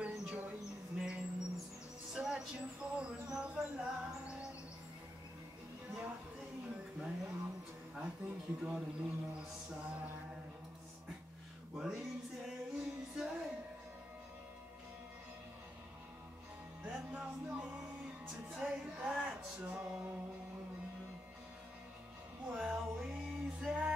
You evenings searching for another life. Yeah, I think, mate, I think you got it in your sights. well, easy, easy. There's no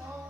us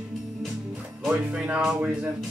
Life ain't always empty.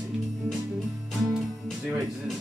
Do exist.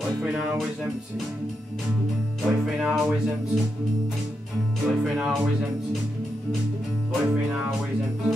Life ain't always empty. Life ain't always empty. Life ain't always empty. Life ain't always empty.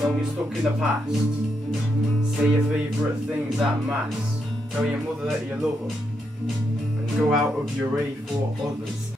Don't get stuck in the past. Say your favourite things at mass. Tell your mother that you love her. And go out of your way for others.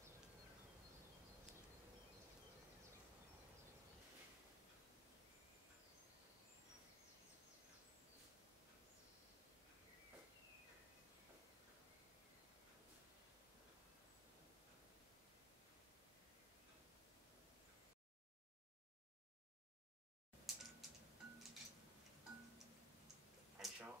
A sharp.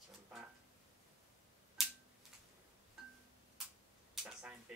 So back. That same B.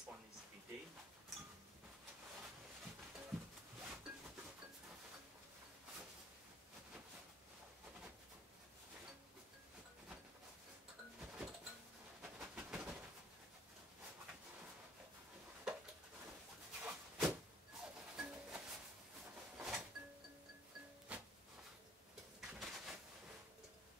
This one needs to be D.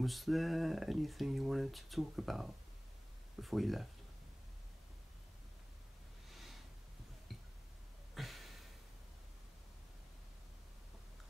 Was there anything you wanted to talk about before you left?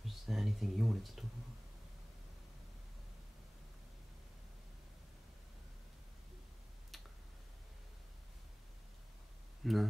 Was there anything you wanted to talk about? No.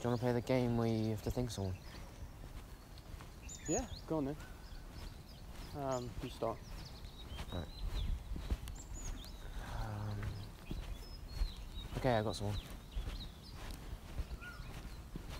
Do you want to play the game where you have to think someone? Yeah, go on then. Um, you start. Um, okay, I got someone.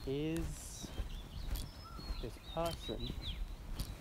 Is this person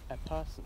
a person?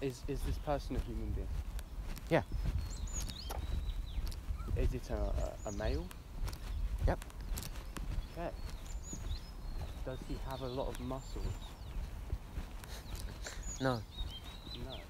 Is is this person a human being? Yeah. Is it a, a, a male? Yep. Okay. Does he have a lot of muscles? No, No. Okay.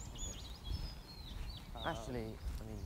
Um, actually, I mean,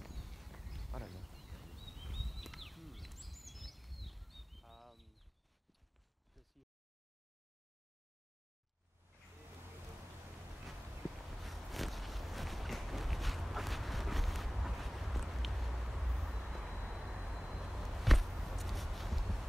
I don't know. hmm.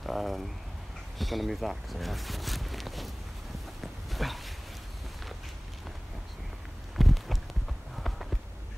Um, Um, just gonna move that. Yeah.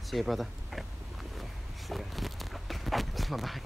See you, brother. See ya. It's my bag.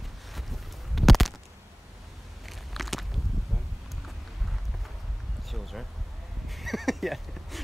It's yours, right? yeah,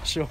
sure.